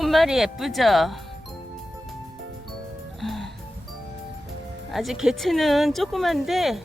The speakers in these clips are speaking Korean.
꽃말이 예쁘죠? 아직 개체는 조그만데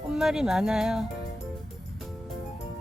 꽃말이 많아요.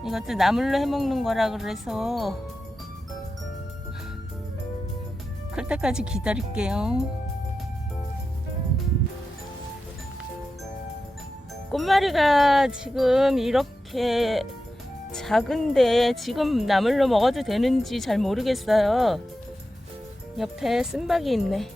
이것도 나물로 해먹는 거라 그래서 클 때까지 기다릴게요. 꽃말이가 지금 이렇게 작은데 지금 나물로 먹어도 되는지 잘 모르겠어요. 옆에 쓴박이 있네.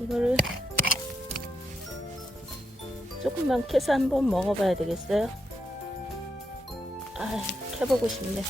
이거를 조금만 캐서 한번 먹어봐야 되겠어요. 아, 캐보고 싶네.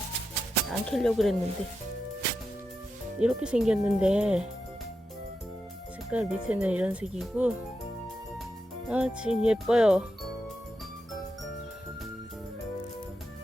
안 캐려고 그랬는데. 이렇게 생겼는데, 색깔 밑에는 이런 색이고, 아, 지금 예뻐요.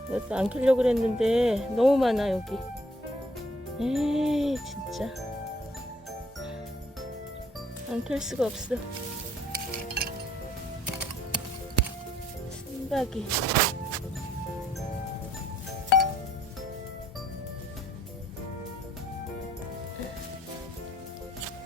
이것도 안 키려고 그랬는데 너무 많아 여기. 에이 진짜 안켤 수가 없어. 순박이.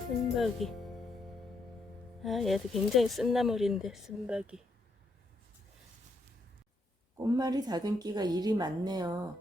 순박이. 아, 얘도 굉장히 쓴 나물인데, 쓴박이. 꽃말이 다듬기가 일이 많네요.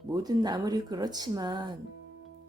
모든 나물이 그렇지만,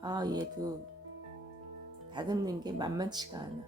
아, 얘도 다듬는 게 만만치가 않아.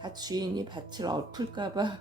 밭 주인이 밭을 엎을까봐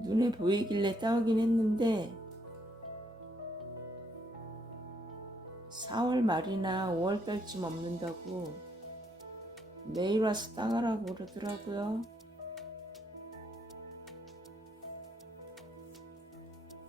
눈에 보이길래 따오긴 했는데, 4월 말이나 5월 달쯤 없는다고 매일 와서 따가라고 그러더라고요.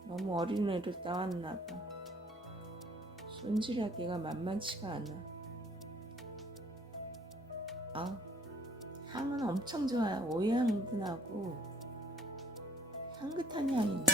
너무 어린 애를 따왔나 봐. 손질하기가 만만치가 않아. 아, 향은 엄청 좋아요. 오이향도 나고 향긋한 향이 나.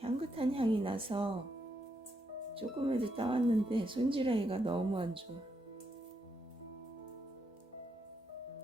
향긋한 향이 나서 조금에도 따왔는데 손질하기가 너무 안 좋아.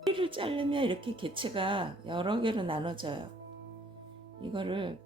뿌리를 자르면 이렇게 개체가 여러 개로 나눠져요. 이거를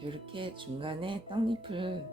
이렇게 중간에 떡잎을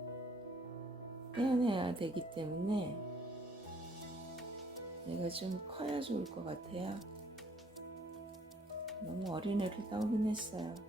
떼어내야 되기 때문에 얘가 좀 커야 좋을 것 같아요. 너무 어린 애를 따오긴 했어요.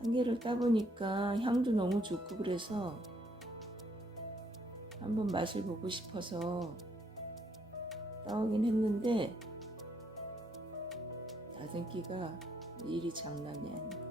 한 개를 따보니까 향도 너무 좋고 그래서 한번 맛을 보고 싶어서 따오긴 했는데 다듬기가 일이 장난이 아니야.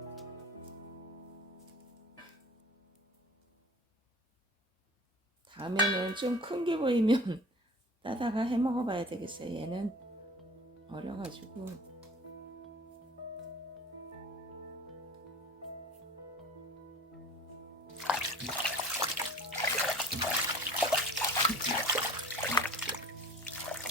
다음에는 좀 큰 게 보이면 따다가 해 먹어봐야 되겠어요. 얘는 어려가지고.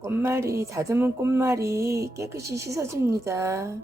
꽃말이 다듬은 꽃말이 깨끗이 씻어줍니다.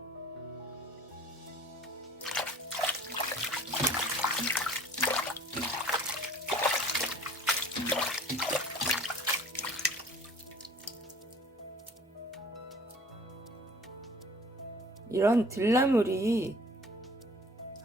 이런 들나물이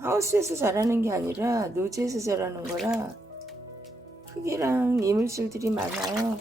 하우스에서 자라는 게 아니라 노지에서 자라는 거라 흙이랑 이물질들이 많아요.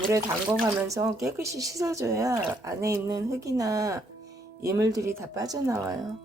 물에 담궈가면서 깨끗이 씻어줘야 안에 있는 흙이나 이물들이 다 빠져나와요.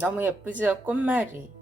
너무 예쁘죠? 꽃말이.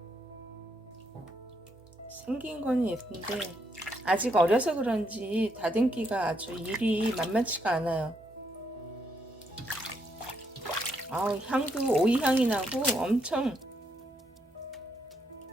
생긴 거는 예쁜데 아직 어려서 그런지 다듬기가 아주 일이 만만치가 않아요. 아우 향도 오이 향이 나고 엄청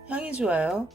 향이 좋아요.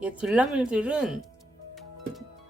얘 들나물들은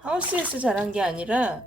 하우스에서 자란 게 아니라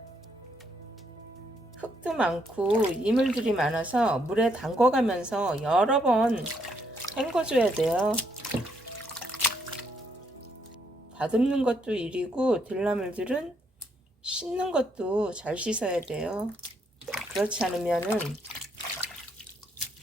흙도 많고 이물들이 많아서 물에 담궈가면서 여러 번 헹궈줘야 돼요. 다듬는 것도 일이고 들나물들은 씻는 것도 잘 씻어야 돼요. 그렇지 않으면은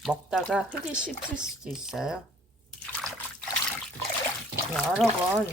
먹다가 흙이 씹힐 수도 있어요. 여러 번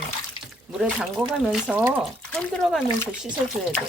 물에 담궈가면서 흔들어가면서 씻어줘야 돼요.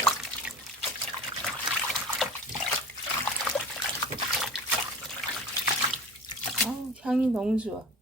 향이 너무 좋아.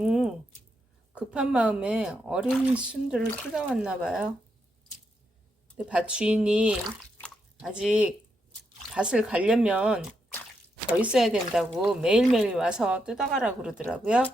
너무 급한 마음에 어린 순들을 뜯어왔나 봐요. 근데 밭 주인이 아직 밭을 가려면 더 있어야 된다고 매일매일 와서 뜯어가라 그러더라고요.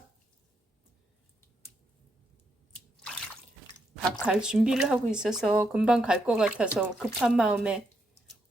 밥 갈 준비를 하고 있어서 금방 갈 것 같아서 급한 마음에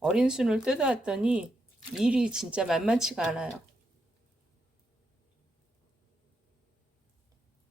어린 순을 뜯어왔더니 일이 진짜 만만치가 않아요.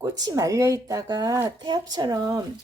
꽃이 말려 있다가 태엽처럼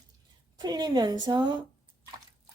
풀리면서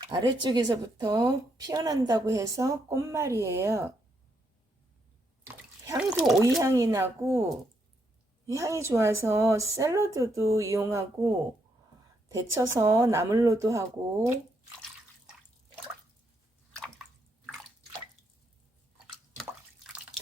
아래쪽에서부터 피어난다고 해서 꽃말이에요. 향도 오이향이 나고 이 향이 좋아서 샐러드도 이용하고 데쳐서 나물로도 하고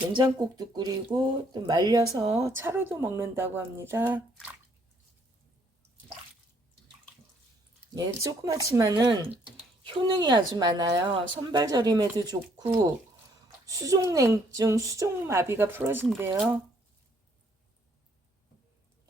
된장국도 끓이고 또 말려서 차로도 먹는다고 합니다. 얘 조그맣지만은 효능이 아주 많아요. 손발저림에도 좋고 수족냉증, 수족마비가 풀어진대요.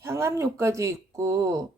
향암 효과도 있고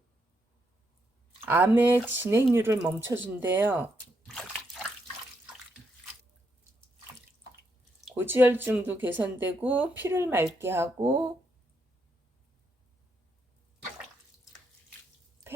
암의 진행률을 멈춰준대요. 고지혈증도 개선되고 피를 맑게 하고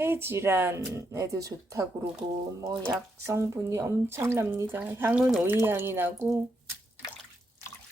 폐질환에도 좋다고 그러고 뭐 약 성분이 엄청납니다. 향은 오이 향이 나고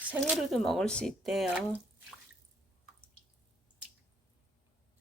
생으로도 먹을 수 있대요.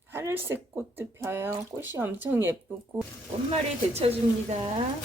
하늘색 꽃도 펴요. 꽃이 엄청 예쁘고 꽃말이 데쳐줍니다.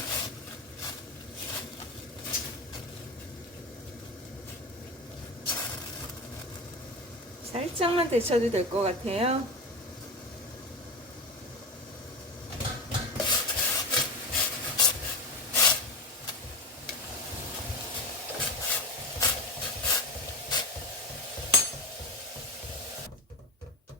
살짝만 데쳐도 될 것 같아요.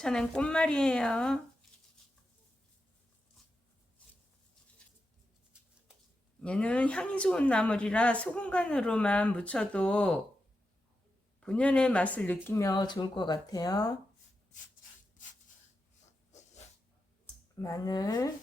데쳐낸 꽃말이에요. 얘는 향이 좋은 나물이라 소금 간으로만 무쳐도 본연의 맛을 느끼며 좋을 것 같아요. 마늘,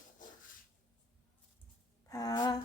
파,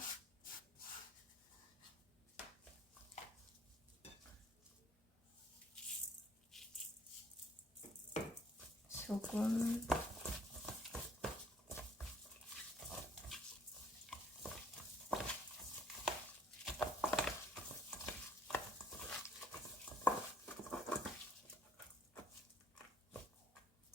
소금,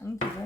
참기름.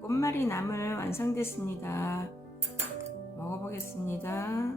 꽃말이 나물 완성됐습니다. 먹어보겠습니다.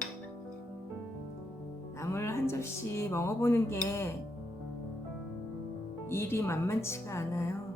나물 한 접시 먹어보는 게 일이 만만치가 않아요.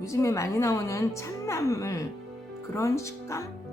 요즘에 많이 나오는 참나물 그런 식감?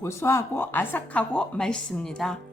고소하고 아삭하고 맛있습니다.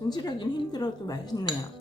손질하긴 힘들어도 맛있네요.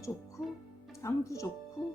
식감도 좋고 향도 좋고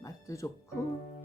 맛도 좋고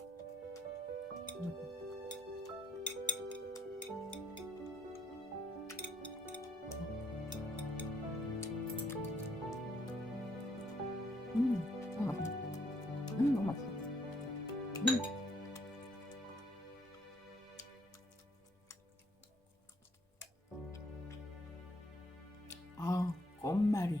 말이.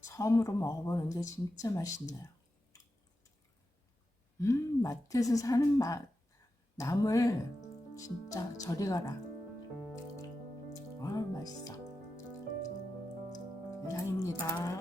처음으로 먹어보는데 진짜 맛있네요. 음, 마트에서 사는 맛, 나물 진짜 저리 가라. 아, 맛있어. 이상입니다.